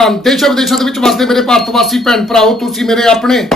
ਦੇਸ਼ਾਂ ਵਿਦੇਸ਼ਾਂ ਦੇ ਵਿੱਚ ਵਸਦੇ ਮੇਰੇ ਭਾਰਤ ਵਾਸੀ ਭੈਣ ਭਰਾਓ, ਤੁਸੀਂ ਮੇਰੇ ਆਪਣੇ।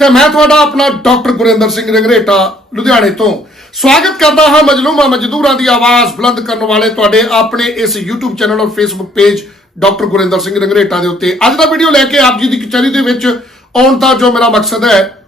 ਤੇ ਮੈਂ ਤੁਹਾਡਾ ਆਪਣਾ ਡਾਕਟਰ ਗੁਰਿੰਦਰ ਸਿੰਘ ਰੰਗਰੇਟਾ, ਲੁਧਿਆਣੇ ਤੋਂ। ਸਵਾਗਤ ਕਰਦਾ ਹਾਂ ਮਜਲੂਮਾ ਮਜ਼ਦੂਰਾਂ ਦੀ ਆਵਾਜ਼ ਬੁਲੰਦ ਕਰਨ ਵਾਲੇ ਤੁਹਾਡੇ ਆਪਣੇ ਇਸ YouTube ਚੈਨਲ ਔਰ Facebook page doctor Gurinder Singh Rangreta ਦੇ ਉੱਤੇ। ਅੱਜ ਦਾ ਵੀਡੀਓ ਲੈ ਕੇ ਆਪ ਜੀ ਦੀ ਕਚਹਿਰੀ ਦੇ ਵਿੱਚ ਆਉਣ ਦਾ ਜੋ ਮੇਰਾ ਮਕਸਦ ਹੈ,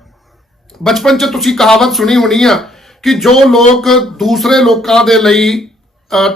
ਬਚਪਨ 'ਚ ਤੁਸੀਂ ਕਹਾਵਤ ਸੁਣੀ ਹੋਣੀ ਆ ਕਿ ਜੋ ਲੋਕ ਦੂਸਰੇ ਲੋਕਾਂ ਦੇ ਲਈ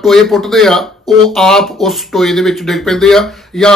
ਟੋਏ ਪੁੱਟਦੇ ਆ, ਉਹ ਆਪ ਉਸ ਟੋਏ ਦੇ ਵਿੱਚ ਡਿੱਗ ਪੈਂਦੇ ਆ ਜਾਂ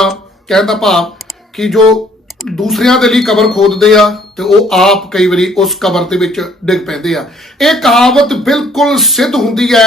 ਕਹਿਣ ਦਾ ਭਾਵ ਕਿ ਜੋ ਦੂਸਰਿਆਂ ਦੇ ਲਈ ਕਬਰ ਖੋਦਦੇ ਆ ਤੇ ਉਹ ਆਪ ਕਈ ਵਾਰੀ ਉਸ ਕਬਰ ਦੇ ਵਿੱਚ ਡਿੱਗ ਪੈਂਦੇ ਆ। ਇਹ ਕਹਾਵਤ ਬਿਲਕੁਲ ਸਿੱਧ ਹੁੰਦੀ ਹੈ,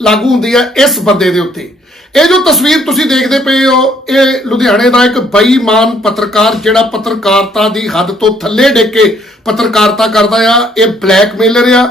ਲਾਗੂ ਹੁੰਦੀ ਹੈ ਇਸ ਬੰਦੇ ਦੇ ਉੱਤੇ। ਇਹ ਜੋ ਤਸਵੀਰ ਤੁਸੀਂ ਦੇਖਦੇ ਪਏ ਹੋ, ਇਹ ਲੁਧਿਆਣੇ ਦਾ ਇੱਕ ਬੇਈਮਾਨ ਪੱਤਰਕਾਰ ਜਿਹੜਾ ਪੱਤਰਕਾਰਤਾ ਦੀ ਹੱਦ ਤੋਂ ਥੱਲੇ ਡਿੱਗ ਕੇ ਪੱਤਰਕਾਰਤਾ ਕਰਦਾ ਆ, ਇਹ ਬਲੈਕਮੇਲਰ ਆ।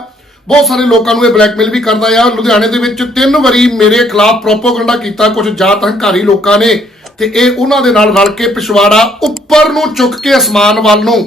ਬਹੁਤ ਸਾਰੇ ਲੋਕਾਂ ਨੂੰ ਇਹ ਬਲੈਕਮੇਲ ਵੀ ਕਰਦਾ ਆ। ਲੁਧਿਆਣੇ ਦੇ ਵਿੱਚ ਤਿੰਨ ਵਾਰੀ ਮੇਰੇ ਖਿਲਾਫ ਪ੍ਰੋਪਗੈਂਡਾ ਕੀਤਾ, ਕੁਝ ਜਾਤ ਹੰਕਾਰੀ ਲੋਕਾਂ ਨੇ। ਤੇ ਇਹ ਉਹਨਾਂ ਦੇ ਨਾਲ ਰਲ ਕੇ ਪਿਛਵਾੜਾ ਉੱਪਰ ਨੂੰ ਚੁੱਕ ਕੇ ਅਸਮਾਨ ਵੱਲ ਨੂੰ।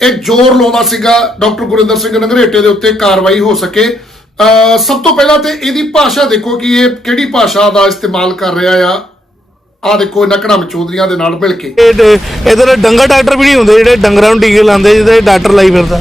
ਇਹ ਜ਼ੋਰ ਲਾਉਂਦਾ ਸੀਗਾ ਡਾਕਟਰ ਗੁਰਿੰਦਰ ਸਿੰਘ ਨਗਰੇਟੇ ਦੇ ਉੱਤੇ ਕਾਰਵਾਈ ਹੋ ਸਕੇ। ਸਭ ਤੋਂ ਪਹਿਲਾਂ ਤੇ ਇਹਦੀ ਭਾਸ਼ਾ ਦੇਖੋ ਕਿ ਇਹ ਕਿਹੜੀ ਭਾਸ਼ਾ ਦਾ ਇਸਤੇਮਾਲ ਕਰ ਰਿਹਾ ਆ। ਆ ਦੇਖੋ ਇਹਨਾਂ ਕੜਮ ਚੌਧਰੀਆਂ ਦੇ ਨਾਲ ਮਿਲ ਕੇ। ਇਧਰ ਡੰਗਰ ਡਾਕਟਰ ਵੀ ਨਹੀਂ ਹੁੰਦੇ ਜਿਹੜੇ ਡੰਗਰਾਂ ਨੂੰ ਟੀਕੇ ਲਾਉਂਦੇ ਜਿਹਦੇ ਡਾਕਟਰ ਲਾਈ ਫਿਰਦਾ।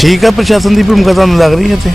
ਠੀਕ ਆ ਪ੍ਰਸ਼ਾਸਨ ਦੀ ਭੂਮਿਕਾ ਤੁਹਾਨੂੰ ਲੱਗ ਰਹੀ ਹੈ ਤੇ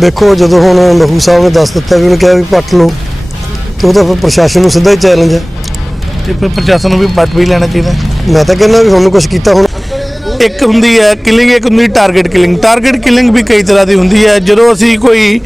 ਦੇਖੋ ਜਦੋਂ ਹੁਣ ਲਹੂ ਸਾਹਿਬ ਨੇ ਦੱਸ ਦਿੱਤਾ ਵੀ ਉਹਨੇ ਕਿਹਾ ਵੀ ਪੱਟ ਲਓ। ਤੇ ਉਹ ਤਾਂ ਫਿਰ ਪ੍ਰਸ਼ਾਸਨ ਨੂੰ ਸਿੱਧਾ ਹੀ ਚੈਲੰਜ ਹੈ? ਤੇ ਫਿਰ ਪ੍ਰਸ਼ਾਸਨ ਨੂੰ ਵੀ ਪੱਟ ਵੀ ਲੈਣਾ ਚਾਹੀਦਾ ਮੈਂ ਤਾਂ ਕਹਿੰਦਾ ਵੀ ਹੁਣ ਕੁਝ ਕੀਤਾ ਹੁਣ। ਇੱਕ ਹੁੰਦੀ ਹੈ ਕਿਲਿੰਗ ਇੱਕ ਹੁੰਦੀ ਟਾਰਗੇਟ ਕਿਲਿੰਗ ਟਾਰਗੇਟ ਕਿਲਿੰਗ ਵੀ ਕਈ ਤਰ੍ਹਾਂ ਦੀ ਹੁੰਦੀ ਹੈ। ਜਦੋਂ ਅਸੀਂ ਕੋਈ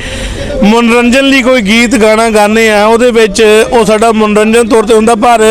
ਮਨੋਰੰਜਨ ਲਈ ਕੋਈ ਗੀਤ ਗਾਣਾ ਗਾਉਂਦੇ ਆ ਉਹਦੇ ਵਿੱਚ ਉਹ ਸਾਡਾ ਮਨੋਰੰਜਨ ਤੌਰ ਤੇ ਹੁੰਦਾ। ਪਰ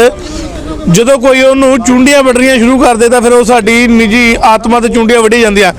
ਜਦੋਂ ਕੋਈ ਉਹਨੂੰ ਚੁੰਡੀਆਂ ਵੱਢਣੀਆਂ ਸ਼ੁਰੂ ਕਰ ਦੇ ਤਾਂ ਫਿਰ ਉਹ ਸਾਡੀ ਨਿੱਜੀ ਆਤਮਾ ਤੇ ਚੁੰਡੀਆਂ ਵੱਢੀ ਜਾਂਦੀਆਂ।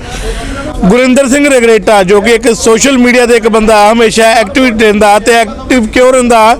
ਗੁਰਿੰਦਰ ਸਿੰਘ ਰਗਰੇਟਾ ਜੋ ਕਿ ਇੱਕ ਸੋਸ਼ਲ ਮੀਡੀਆ ਦੇ ਇੱਕ ਬੰਦਾ ਹਮੇਸ਼ਾ ਐਕਟਿਵ ਰਹਿੰਦਾ ਤੇ ਐਕਟਿਵ ਕਿਉਂ ਰਹਿੰਦਾ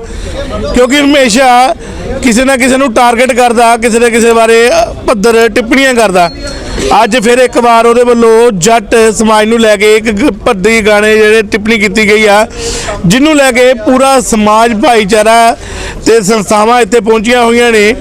ਕਿਉਂਕਿ ਹਮੇਸ਼ਾ ਕਿਸੇ ਨਾ ਕਿਸੇ ਨੂੰ ਟਾਰਗੇਟ ਕਰਦਾ, ਕਿਸੇ ਨਾ ਕਿਸੇ ਬਾਰੇ ਪੱਧਰ ਟਿੱਪਣੀਆਂ ਕਰਦਾ। ਅੱਜ ਫਿਰ ਇੱਕ ਵਾਰ ਉਹਦੇ ਵੱਲੋਂ ਜੱਟ ਸਮਾਜ ਨੂੰ ਲੈ ਕੇ ਇੱਕ ਭੱਦੀ ਗਾਣੇ ਜਿਹੜੇ ਟਿੱਪਣੀ ਕੀਤੀ ਗਈ ਆ ਜਿਹਨੂੰ ਲੈ ਕੇ ਪੂਰਾ ਸਮਾਜ, ਭਾਈਚਾਰਾ ਤੇ ਸੰਸਥਾਵਾਂ ਇੱਥੇ ਪਹੁੰਚੀਆਂ ਹੋਈਆਂ ਨੇ।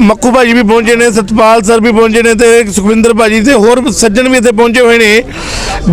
ਮੱਕੂ ਭਾਜੀ ਵੀ ਪਹੁੰਚੇ ਨੇ, ਸਤਪਾਲ ਸਰ ਵੀ ਪਹੁੰਚੇ ਨੇ ਤੇ ਸੁਖਵਿੰਦਰ ਭਾਜੀ ਤੇ ਹੋਰ ਸੱਜਣ ਵੀ ਇੱਥੇ ਪਹੁੰਚੇ ਹੋਏ ਨੇ।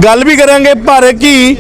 ਗੱਲ ਵੀ ਕਰਾਂਗੇ ਪਰ ਕੀ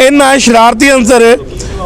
ਇਹਨਾਂ ਸ਼ਰਾਰਤੀ ਅੰਸਰ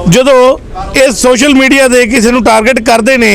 ਜਦੋਂ ਇਹ ਸੋਸ਼ਲ ਮੀਡੀਆ ਦੇ ਕਿਸੇ ਨੂੰ ਟਾਰਗੇਟ ਕਰਦੇ ਨੇ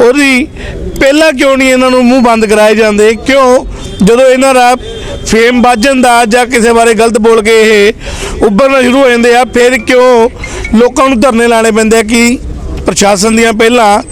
ਉਹਦੀ ਪਹਿਲਾਂ ਕਿਉਂ ਨਹੀਂ ਇਹਨਾਂ ਨੂੰ ਮੂੰਹ ਬੰਦ ਕਰਾਏ ਜਾਂਦੇ? ਕਿਉਂ? ਜਦੋਂ ਇਹਨਾਂ ਦਾ ਫੇਮ ਵੱਜ ਦਾ ਜਾਂ ਕਿਸੇ ਬਾਰੇ ਗਲਤ ਬੋਲ ਕੇ ਇਹ ਉੱਭਰਨਾ ਸ਼ੁਰੂ ਹੋ ਜਾਂਦੇ ਆ ਫਿਰ ਕਿਉਂ ਲੋਕਾਂ ਨੂੰ ਧਰਨੇ ਲਾਣੇ ਪੈਂਦੇ ਆ ਕਿ ਪ੍ਰਸ਼ਾਸਨ ਦੀਆਂ ਪਹਿਲਾਂ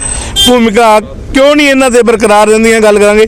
ਭੂਮਿਕਾ ਕਿਉਂ ਨਹੀਂ ਇਹਨਾਂ ਤੇ ਬਰਕਰਾਰ ਰਹਿੰਦੀਆਂ? ਗੱਲ ਕਰਾਂਗੇ।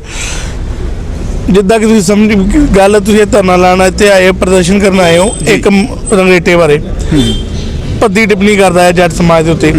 ਜਿੱਦਾਂ ਕਿ ਤੁਸੀਂ ਸਮਝ ਗੱਲ ਤੁਸੀਂ ਇਹ ਧਰਨਾ ਲਾਣਾ ਇੱਥੇ ਆਏ ਹੋ, ਪ੍ਰਦਰਸ਼ਨ ਕਰਨ ਆਏ ਹੋ ਇੱਕ ਰੰਗਰੇਟੇ ਬਾਰੇ। ਭੱਦੀ ਟਿੱਪਣੀ ਕਰਦਾ ਹੈ ਜੱਟ ਸਮਾਜ ਦੇ ਉੱਤੇ।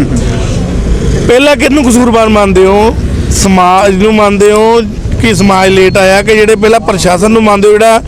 ਪਹਿਲਾਂ ਕਿਹਨੂੰ ਕਸੂਰਵਾਰ ਮੰਨਦੇ ਹੋ? ਸਮਾਜ ਨੂੰ ਮੰਨਦੇ ਹੋ ਕਿ ਸਮਾਜ ਲੇਟ ਆਇਆ ਕਿ ਜਿਹੜੇ ਪਹਿਲਾਂ ਪ੍ਰਸ਼ਾਸਨ ਨੂੰ ਮੰਨਦੇ ਹੋ ਜਿਹੜਾ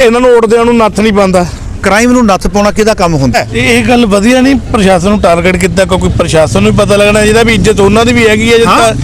ਇਹਨਾਂ ਨੂੰ ਉੱਡਦਿਆਂ ਨੂੰ ਨੱਥ ਨਹੀਂ ਪਾਉਂਦਾ? ਕ੍ਰਾਈਮ ਨੂੰ ਨੱਥ ਪਾਉਣਾ ਕਿਹਦਾ ਕੰਮ ਹੁੰਦਾ? ਇਹ ਗੱਲ ਵਧੀਆ ਨਹੀਂ ਪ੍ਰਸ਼ਾਸਨ ਨੂੰ ਟਾਰਗੇਟ ਕੀਤਾ ਕਿਉਂਕਿ ਪ੍ਰਸ਼ਾਸਨ ਨੂੰ ਵੀ ਪਤਾ ਲੱਗਣਾ ਚਾਹੀਦਾ ਵੀ ਇੱਜ਼ਤ ਉਹਨਾਂ ਦੀ ਵੀ ਹੈਗੀ ਹਾਂ ਜਿੱਦਾਂ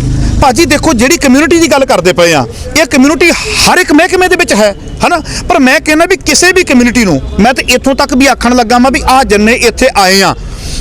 ਭਾਜੀ ਦੇਖੋ ਜਿਹੜੀ ਕਮਿਊਨਿਟੀ ਦੀ ਗੱਲ ਕਰਦੇ ਪਏ ਆ ਇਹ ਕਮਿਊਨਿਟੀ ਹਰ ਇੱਕ ਮਹਿਕਮੇ ਦੇ ਵਿੱਚ ਹੈ ਹਨਾ? ਪਰ ਮੈਂ ਕਹਿੰਦਾ ਵੀ ਕਿਸੇ ਵੀ ਕਮਿਊਨਿਟੀ ਨੂੰ ਮੈਂ ਤੇ ਇੱਥੋਂ ਤੱਕ ਵੀ ਆਖਣ ਲੱਗਾ ਮੈਂ ਵੀ ਆ ਜੰਨੇ ਇੱਥੇ ਆਏ ਆ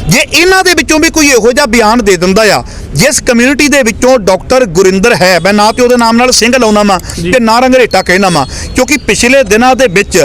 ਜੇ ਇਹਨਾਂ ਦੇ ਵਿੱਚੋਂ ਵੀ ਕੋਈ ਇਹੋ ਜਿਹਾ ਬਿਆਨ ਦੇ ਦਿੰਦਾ ਆ ਜਿਸ ਕਮਿਊਨਿਟੀ ਦੇ ਵਿੱਚੋਂ ਡਾਕਟਰ ਗੁਰਿੰਦਰ ਹੈ ਮੈਂ ਨਾ ਤੇ ਉਹਦੇ ਨਾਮ ਨਾਲ ਸਿੰਘ ਲਾਉਣਾ ਵਾ ਤੇ ਨਾ ਰੰਗਰੇਟਾ ਕਹਿਣਾ ਵਾ ਕਿਉਂਕਿ ਪਿਛਲੇ ਦਿਨਾਂ ਦੇ ਵਿੱਚ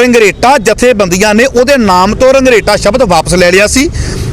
ਰੰਗਰੇਟਾ ਜਥੇਬੰਦੀਆਂ ਨੇ ਉਹਦੇ ਨਾਮ ਤੋਂ ਰੰਗਰੇਟਾ ਸ਼ਬਦ ਵਾਪਸ ਲੈ ਲਿਆ ਸੀ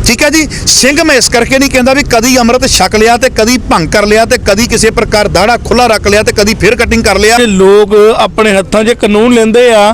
ਠੀਕ ਹੈ ਜੀ। ਸਿੰਘ ਮੈਂ ਇਸ ਕਰਕੇ ਨਹੀਂ ਕਹਿੰਦਾ ਵੀ ਕਦੀ ਅੰਮ੍ਰਿਤ ਛਕ ਲਿਆ ਤੇ ਕਦੀ ਭੰਗ ਕਰ ਲਿਆ ਤੇ ਕਦੀ ਕਿਸੇ ਪ੍ਰਕਾਰ ਦਾੜਾ ਖੁੱਲਾ ਰੱਖ ਲਿਆ ਤੇ ਕਦੀ ਫੇਰ ਕਟਿੰਗ ਕਰ ਲਿਆ। ਤੇ ਲੋਕ ਆਪਣੇ ਹੱਥਾਂ 'ਚ ਕਾਨੂੰਨ ਲੈਂਦੇ ਆ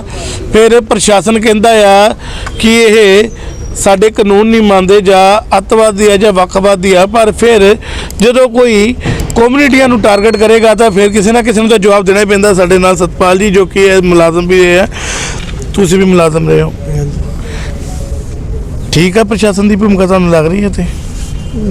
ਫਿਰ ਪ੍ਰਸ਼ਾਸਨ ਕਹਿੰਦਾ ਆ ਕਿ ਇਹ ਸਾਡੇ ਕਾਨੂੰਨ ਨਹੀਂ ਮੰਨਦੇ ਜਾਂ ਅੱਤਵਾਦੀ ਆ ਜਾਂ ਵੱਖਵਾਦੀ ਆ ਪਰ ਫਿਰ ਜਦੋਂ ਕੋਈ ਕਮਿਊਨਿਟੀਆਂ ਨੂੰ ਟਾਰਗੇਟ ਕਰੇਗਾ ਤਾਂ ਫਿਰ ਕਿਸੇ ਨਾ ਕਿਸੇ ਨੂੰ ਤਾਂ ਜਵਾਬ ਦੇਣਾ ਹੀ ਪੈਂਦਾ ਸਾਡੇ ਨਾਲ। ਸਤਪਾਲ ਜੀ ਜੋ ਕਿ ਇਹ ਮੁਲਾਜ਼ਮ ਵੀ ਰਹੇ ਆ ਤੁਸੀਂ ਵੀ ਮੁਲਾਜ਼ਮ ਰਹੇ ਹੋ। ਠੀਕ ਆ ਪ੍ਰਸ਼ਾਸਨ ਦੀ ਭੂਮਿਕਾ ਤੁਹਾਨੂੰ ਲੱਗ ਰਹੀ ਹੈ ਤੇ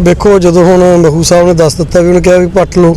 ਦੇਖੋ ਜਦੋਂ ਹੁਣ ਲਹੂ ਸਾਹਿਬ ਨੇ ਦੱਸ ਦਿੱਤਾ ਵੀ ਉਹਨੇ ਕਿਹਾ ਵੀ ਪੱਟ ਲਓ।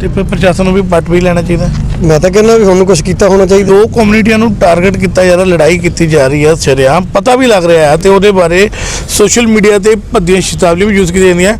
ਤੇ ਫਿਰ ਪ੍ਰਸ਼ਾਸਨ ਨੂੰ ਵੀ ਪੱਟ ਵੀ ਲੈਣਾ ਚਾਹੀਦਾ? ਮੈਂ ਤਾਂ ਕਹਿੰਦਾ ਵੀ ਹੁਣ ਕੁਝ ਕੀਤਾ ਹੋਣਾ ਚਾਹੀਦਾ। ਦੋ ਕਮਿਊਨਿਟੀਆਂ ਨੂੰ ਟਾਰਗੇਟ ਕੀਤਾ ਜਾ ਰਿਹਾ ਲੜਾਈ ਕੀਤੀ ਜਾ ਰਹੀ ਹੈ ਸ਼ਰੇਆਮ ਪਤਾ ਵੀ ਲੱਗ ਰਿਹਾ ਹੈ ਤੇ ਉਹਦੇ ਬਾਰੇ ਸੋਸ਼ਲ ਮੀਡੀਆ ਤੇ ਭੱਦੀਆਂ ਸ਼ਤਾਬਲੀ ਵੀ ਯੂਜ਼ ਕੀਤੀ ਜਾਂਦੀਆਂ।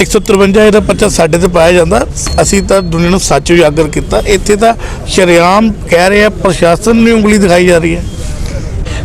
153 ਇਹਦਾ ਪਰਚਾ ਸਾਡੇ ਤੇ ਪਾਇਆ ਜਾਂਦਾ। ਅਸੀਂ ਤਾਂ ਦੁਨੀਆ ਨੂੰ ਸੱਚ ਉਜਾਗਰ ਕੀਤਾ। ਇੱਥੇ ਤਾਂ ਸ਼ਰੇਆਮ ਕਹਿ ਰਹੇ ਪ੍ਰਸ਼ਾਸਨ ਨੂੰ ਉਂਗਲੀ ਦਿਖਾਈ ਜਾ ਰਹੀ ਹੈ।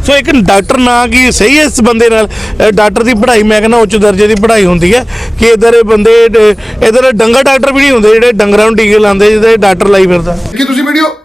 ਸੋ ਇੱਕ ਡਾਕਟਰ ਨਾ ਕੀ ਸਹੀ ਹੈ ਇਸ ਬੰਦੇ ਨਾਲ? ਡਾਕਟਰ ਦੀ ਪੜ੍ਹਾਈ, ਮੈਂ ਕਹਿੰਦਾ ਉੱਚ ਦਰਜੇ ਦੀ ਪੜ੍ਹਾਈ ਹੁੰਦੀ ਹੈ ਕਿ ਇਧਰ ਇਹ ਬੰਦੇ ਇਧਰ ਡੰਗਰ ਡਾਕਟਰ ਵੀ ਨਹੀਂ ਹੁੰਦੇ ਜਿਹੜੇ ਡੰਗਰਾਂ ਨੂੰ ਟੀਕੇ ਲਾਉਂਦੇ, ਜਿਹਦੇ ਡਾਕਟਰ ਲਾਈ ਫਿਰਦਾ। ਕਿ ਤੁਸੀਂ ਵੀਡੀਓ?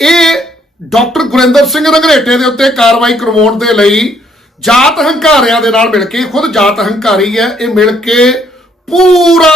ਇਹ ਡਾਕਟਰ ਗੁਰਿੰਦਰ ਸਿੰਘ ਰੰਗਰੇਟੇ ਦੇ ਉੱਤੇ ਕਾਰਵਾਈ ਕਰਵਾਉਣ ਦੇ ਲਈ ਜਾਤ ਹੰਕਾਰਿਆਂ ਦੇ ਨਾਲ ਮਿਲ ਕੇ ਖੁਦ ਜਾਤ ਹੰਕਾਰੀ ਹੈ, ਇਹ ਮਿਲ ਕੇ ਪੂਰਾ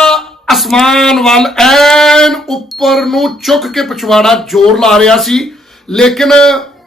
ਅਸਮਾਨ ਵੱਲ ਐਨ ਉੱਪਰ ਨੂੰ ਚੁੱਕ ਕੇ ਪਿਛਵਾੜਾ ਜ਼ੋਰ ਲਾ ਰਿਹਾ ਸੀ। ਲੇਕਿਨ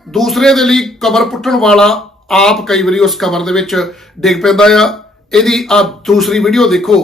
ਦੂਸਰੇ ਦੇ ਲਈ ਕਬਰ ਪੁੱਟਣ ਵਾਲਾ ਆਪ ਕਈ ਵਾਰੀ ਉਸ ਕਬਰ ਦੇ ਵਿੱਚ ਡਿੱਗ ਪੈਂਦਾ ਆ। ਇਹਦੀ ਆ ਦੂਸਰੀ ਵੀਡੀਓ ਦੇਖੋ।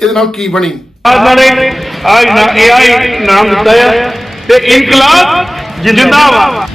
ਇਹਦੇ ਨਾਲ ਕੀ ਬਣੀ? ਇਹਨਾਂ ਨੇ ਆਜ ਨਾ AI ਨਾਮ ਦਿੱਤਾ ਹੈ ਤੇ ਇਨਕਲਾਬ ਜਿੰਦਾਬਾਦ।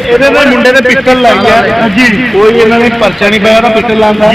ਇਹਦੇ ਦੇ ਮੁੰਡੇ ਨੇ ਪਿਸਟਲ ਲਾਈ ਆ ਜੀ ਕੋਈ ਇਹਨਾਂ ਨੇ ਪਰਚਾ ਨਹੀਂ ਪਾਇਆ ਤਾਂ ਪਿਸਟਲ ਲਾਉਂਦਾ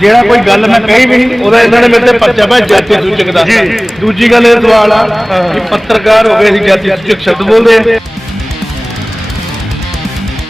ਜਿਹੜਾ ਕੋਈ ਗੱਲ ਮੈਂ ਕਹੀ ਵੀ ਉਹਦਾ ਇਹਨਾਂ ਨੇ ਮੇਰੇ ਤੇ ਪਰਚਾ ਪਾਇਆ ਜਾਤੀ ਸੂਚਕ ਦਾ ਦੂਜੀ ਗੱਲ ਇਹ ਸਵਾਲ ਆ ਕਿ ਪੱਤਰਕਾਰ ਹੋ ਗਏ ਅਸੀਂ ਜਾਤੀ ਸੂਚਕ ਸ਼ਬਦ ਬੋਲਦੇ ਆ।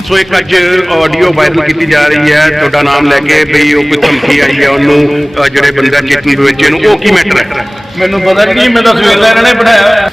ਸੋ ਇੱਕ ਅੱਜ ਆਡੀਓ ਵਾਇਰਲ ਕੀਤੀ ਜਾ ਰਹੀ ਹੈ। ਤੁਹਾਡਾ ਨਾਮ ਲੈ ਕੇ ਬਈ ਉਹ ਕੋਈ ਧਮਕੀ ਆਈ ਹੈ ਉਹਨੂੰ ਜਿਹੜੇ ਬੰਦਾ ਚੇਤਨ ਦੇ ਵਿੱਚ ਇਹਨੂੰ ਉਹ ਕੀ ਮੈਟਰ ਹੈ? ਮੈਨੂੰ ਪਤਾ ਨਹੀਂ ਮੈਂ ਤਾਂ ਸਵੇਰ ਦਾ ਇਹਨਾਂ ਨੇ ਬਣਾਇਆ ਹੋਇਆ।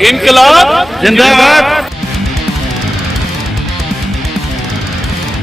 ਇਨਕਲਾਬ ਜਿੰਦਾਬਾਦ।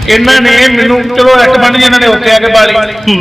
ਇਹਨਾਂ ਨੇ ਮੈਨੂੰ ਚਲੋ ਇੱਕ ਬੰਦ ਇਹਨਾਂ ਨੇ ਉੱਤੇ ਆ ਕੇ ਬਾਲੀ।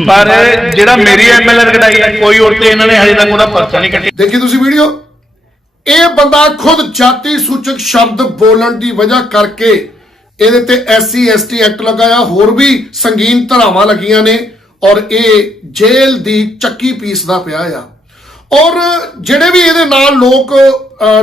ਪਰ ਜਿਹੜਾ ਮੇਰੀ ਐਮਐਲਆਰ ਕਢਾਈ ਹੈ, ਕੋਈ ਉੱਤੇ ਇਹਨਾਂ ਨੇ ਹਜੇ ਤੱਕ ਉਹਦਾ ਪਰਚਾ ਨਹੀਂ ਕੱਟਿਆ ਦੇਖੀ ਤੁਸੀਂ ਵੀਡੀਓ? ਇਹ ਬੰਦਾ ਖੁਦ ਜਾਤੀ ਸੂਚਕ ਸ਼ਬਦ ਬੋਲਣ ਦੀ ਵਜ੍ਹਾ ਕਰਕੇ ਇਹਦੇ ਤੇ ਐਸਸੀ, ਐਸਟੀ ਐਕਟ ਲਗਾਇਆ, ਹੋਰ ਵੀ ਸੰਗੀਨ ਧਰਾਵਾਂ ਲੱਗੀਆਂ ਨੇ ਔਰ ਇਹ ਜੇਲ੍ਹ ਦੀ ਚੱਕੀ ਪੀਸਦਾ ਪਿਆ ਆ। ਔਰ ਜਿਹੜੇ ਵੀ ਇਹਦੇ ਨਾਲ ਲੋਕ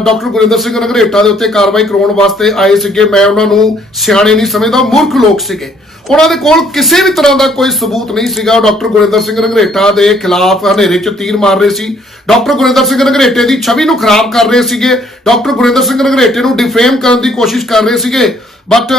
ਡਾਕਟਰ ਗੁਰਿੰਦਰ ਸਿੰਘ ਨਗਰੇਟਾ ਦੇ ਉੱਤੇ ਕਾਰਵਾਈ ਕਰਾਉਣ ਵਾਸਤੇ ਆਏ ਸੀਗੇ, ਮੈਂ ਉਹਨਾਂ ਨੂੰ ਸਿਆਣੇ ਨਹੀਂ ਸਮਝਦਾ, ਮੂਰਖ ਲੋਕ ਸੀਗੇ। ਉਹਨਾਂ ਦੇ ਕੋਲ ਕਿਸੇ ਵੀ ਤਰ੍ਹਾਂ ਦਾ ਕੋਈ ਸਬੂਤ ਨਹੀਂ ਸੀਗਾ। ਡਾਕਟਰ ਗੁਰਿੰਦਰ ਸਿੰਘ ਨਗਰੇਟਾ ਦੇ ਖਿਲਾਫ ਹਨੇਰੇ 'ਚ ਤੀਰ ਮਾਰ ਰਹੇ ਸੀ। ਡਾਕਟਰ ਗੁਰਿੰਦਰ ਸਿੰਘ ਨਗਰੇਟੇ ਦੀ ਛਵੀ ਨੂੰ ਖਰਾਬ ਕਰ ਰਹੇ ਸੀਗੇ। ਡਾਕਟਰ ਗੁਰਿੰਦਰ ਸਿੰਘ ਨਗਰੇਟੇ ਨੂੰ ਡਿਫੇਮ ਕਰਨ ਦੀ ਕੋਸ਼ਿਸ਼ ਕਰ ਰਹੇ ਸੀਗੇ। ਬਟ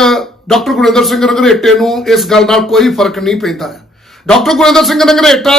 ਡਾਕਟਰ ਗੁਰਿੰਦਰ ਸਿੰਘ ਨਗਰੇਟੇ ਨੂੰ ਇਸ ਗੱਲ ਨਾਲ ਕੋਈ ਫ਼ਰਕ ਨਹੀਂ ਪੈਂਦਾ। ਡਾਕਟਰ ਗੁਰਿੰਦਰ ਸਿੰਘ ਨਗਰੇਟਾ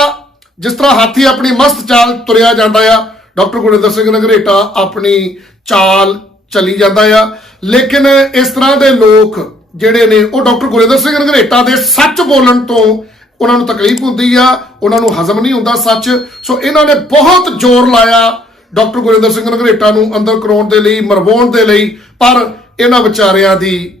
ਜਿਸ ਤਰ੍ਹਾਂ ਹਾਥੀ ਆਪਣੀ ਮਸਤ ਚਾਲ ਤੁਰਿਆ ਜਾਂਦਾ ਆ, ਡਾਕਟਰ ਗੁਰਿੰਦਰ ਸਿੰਘ ਨਗਰੇਟਾ ਆਪਣੀ ਚਾਲ ਚਲੀ ਜਾਂਦਾ ਆ। ਲੇਕਿਨ ਇਸ ਤਰ੍ਹਾਂ ਦੇ ਲੋਕ ਜਿਹੜੇ ਨੇ, ਉਹ ਡਾਕਟਰ ਗੁਰਿੰਦਰ ਸਿੰਘ ਨਗਰੇਟਾ ਦੇ ਸੱਚ ਬੋਲਣ ਤੋਂ ਉਹਨਾਂ ਨੂੰ ਤਕਲੀਫ ਹੁੰਦੀ ਆ, ਉਹਨਾਂ ਨੂੰ ਹਜ਼ਮ ਨਹੀਂ ਹੁੰਦਾ ਸੱਚ। ਸੋ ਇਹਨਾਂ ਨੇ ਬਹੁਤ ਜ਼ੋਰ ਲਾਇਆ ਡਾਕਟਰ ਗੁਰਿੰਦਰ ਸਿੰਘ ਨਗਰੇਟਾ ਨੂੰ ਅੰਦਰ ਕਰਾਉਣ ਦੇ ਲਈ, ਮਰਵਾਉਣ ਦੇ ਲਈ, ਪਰ ਇਹਨਾਂ ਵਿਚਾਰਿਆਂ ਦੀ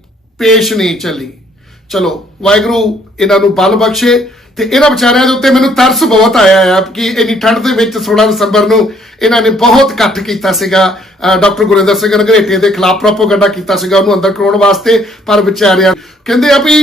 ਪੇਸ਼ ਨਹੀਂ ਚੱਲੀ। ਚਲੋ, ਵਾਹਿਗੁਰੂ ਇਹਨਾਂ ਨੂੰ ਬਲ ਬਖਸ਼ੇ ਤੇ ਇਹਨਾਂ ਵਿਚਾਰਿਆਂ ਦੇ ਉੱਤੇ ਮੈਨੂੰ ਤਰਸ ਬਹੁਤ ਆਇਆ ਆ ਕਿ ਇੰਨੀ ਠੰਡ ਦੇ ਵਿੱਚ 16 ਦਸੰਬਰ ਨੂੰ ਇਹਨਾਂ ਨੇ ਬਹੁਤ ਇਕੱਠ ਕੀਤਾ ਸੀਗਾ। ਡਾਕਟਰ ਗੁਰਿੰਦਰ ਸਿੰਘ ਨਗਰੇਟੇ ਦੇ ਖਿਲਾਫ ਪ੍ਰੋਪਗੈਂਡਾ ਕੀਤਾ ਸੀਗਾ, ਉਹਨੂੰ ਅੰਦਰ ਕਰਾਉਣ ਵਾਸਤੇ, ਪਰ ਵਿਚਾਰਿਆਂ ਕਹਿੰਦੇ ਆ ਵੀ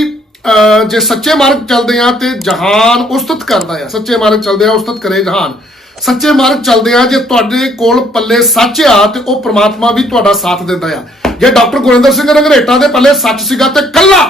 ਜੇ ਸੱਚੇ ਮਾਰਗ ਚੱਲਦੇ ਆ ਤੇ ਜਹਾਨ ਉਸਤਤ ਕਰਦਾ ਆ। ਸੱਚੇ ਮਾਰਗ ਚੱਲਦੇ ਆ, ਉਸਤਤ ਕਰੇ ਜਹਾਨ। ਸੱਚੇ ਮਾਰਗ ਚੱਲਦੇ ਆ, ਜੇ ਤੁਹਾਡੇ ਕੋਲ ਪੱਲੇ ਸੱਚ ਆ ਤੇ ਉਹ ਪ੍ਰਮਾਤਮਾ ਵੀ ਤੁਹਾਡਾ ਸਾਥ ਦਿੰਦਾ ਆ। ਜੇ ਡਾਕਟਰ ਗੁਰਿੰਦਰ ਸਿੰਘ ਨਗਰੇਟਾ ਦੇ ਪੱਲੇ ਸੱਚ ਸੀਗਾ ਤੇ ਕੱਲਾ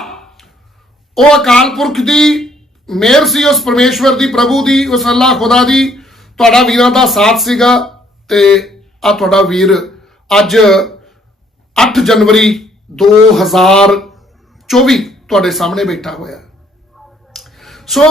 ਉਹ ਅਕਾਲ ਪੁਰਖ ਦੀ ਮਿਹਰ ਸੀ, ਉਸ ਪਰਮੇਸ਼ਵਰ ਦੀ ਪ੍ਰਭੂ ਦੀ, ਉਸ ਅੱਲਾਹ ਖੁਦਾ ਦੀ। ਤੁਹਾਡਾ ਵੀਰਾਂ ਦਾ ਸਾਥ ਸੀਗਾ ਤੇ ਆ ਤੁਹਾਡਾ ਵੀਰ ਅੱਜ 8 ਜਨਵਰੀ 2024 ਤੁਹਾਡੇ ਸਾਹਮਣੇ ਬੈਠਾ ਹੋਇਆ। ਸੋ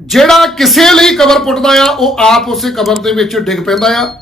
ਜਿਹੜਾ ਕਿਸੇ ਲਈ ਕਬਰ ਪੁੱਟਦਾ ਆ, ਉਹ ਆਪ ਉਸੇ ਕਬਰ ਦੇ ਵਿੱਚ ਡਿੱਗ ਪੈਂਦਾ ਆ।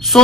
ਸੋ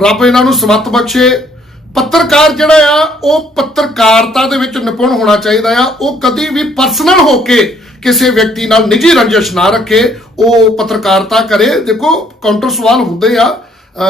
ਰੱਬ ਇਹਨਾਂ ਨੂੰ ਸਮਤ ਬਖਸ਼ੇ ਪੱਤਰਕਾਰ ਜਿਹੜਾ ਆ, ਉਹ ਪੱਤਰਕਾਰਤਾ ਦੇ ਵਿੱਚ ਨਿਪੁੰਨ ਹੋਣਾ ਚਾਹੀਦਾ ਆ। ਉਹ ਕਦੀ ਵੀ ਪਰਸਨਲ ਹੋ ਕੇ ਕਿਸੇ ਵਿਅਕਤੀ ਨਾਲ ਨਿੱਜੀ ਰੰਜਿਸ਼ ਨਾ ਰੱਖੇ। ਉਹ ਪੱਤਰਕਾਰਤਾ ਕਰੇ। ਦੇਖੋ ਕਾਊਂਟਰ ਸਵਾਲ ਹੁੰਦੇ ਆ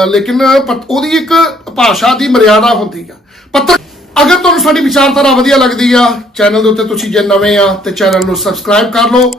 ਲੇਕਿਨ ਉਹਦੀ ਇੱਕ ਭਾਸ਼ਾ ਦੀ ਮਰਿਆਦਾ ਹੁੰਦੀ ਆ। ਪੱਤਰ ਅਗਰ ਤੁਹਾਨੂੰ ਸਾਡੀ ਵਿਚਾਰਧਾਰਾ ਵਧੀਆ ਲੱਗਦੀ ਆ ਚੈਨਲ ਦੇ ਉੱਤੇ ਤੁਸੀਂ ਜੇ ਨਵੇਂ ਆ, ਤੇ ਚੈਨਲ ਨੂੰ ਸਬਸਕ੍ਰਾਈਬ ਕਰ ਲਓ।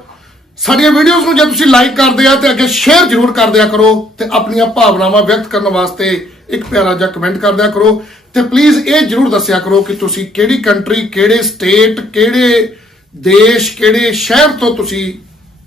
ਸਾਡੀਆਂ ਵੀਡੀਓਜ਼ ਨੂੰ ਜੇ ਤੁਸੀਂ ਲਾਈਕ ਕਰਦੇ ਆ, ਤੇ ਅੱਗੇ ਸ਼ੇਅਰ ਜ਼ਰੂਰ ਕਰ ਦਿਆ ਕਰੋ, ਤੇ ਆਪਣੀਆਂ ਭਾਵਨਾਵਾਂ ਵਿਅਕਤ ਕਰਨ ਵਾਸਤੇ ਇੱਕ ਪਿਆਰਾ ਜਿਹਾ ਕਮੈਂਟ ਕਰ ਦਿਆ ਕਰੋ। ਤੇ ਪਲੀਜ਼ ਇਹ ਜ਼ਰੂਰ ਦੱਸਿਆ ਕਰੋ ਕਿ ਤੁਸੀਂ ਕਿਹੜੀ ਕੰਟਰੀ ਕਿਹੜੇ ਸਟੇਟ ਕਿਹੜੇ ਦੇਸ਼, ਕਿਹੜੇ ਸ਼ਹਿਰ ਤੋਂ ਤੁਸੀਂ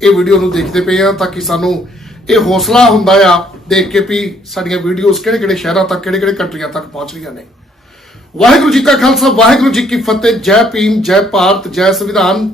ਇਹ ਵੀਡੀਓ ਨੂੰ ਦੇਖਦੇ ਪਏ ਆ ਤਾਂ ਕਿ ਸਾਨੂੰ ਇਹ ਹੌਸਲਾ ਹੁੰਦਾ ਆ ਦੇਖ ਕੇ ਵੀ ਸਾਡੀਆਂ ਵੀਡੀਓਜ਼ ਕਿਹੜੇ ਕਿਹੜੇ ਸ਼ਹਿਰਾਂ ਤੱਕ, ਕਿਹੜੇ ਕਿਹੜੇ ਕੰਟਰੀਆਂ ਤੱਕ ਪਹੁੰਚ ਰਹੀਆਂ ਨੇ। ਵਾਹਿਗੁਰੂ ਜੀ ਕਾ ਖਾਲਸਾ, ਵਾਹਿਗੁਰੂ ਜੀ ਕੀ ਫਤਿਹ। ਜੈ ਭੀਮ, ਜੈ ਭਾਰਤ, ਜੈ ਸੰਵਿਧਾਨ।